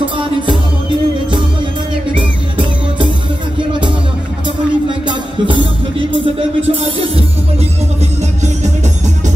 Somebody on you, I I don't I can't believe like that. The fear of the demons, the devil, so I just can't believe all the things.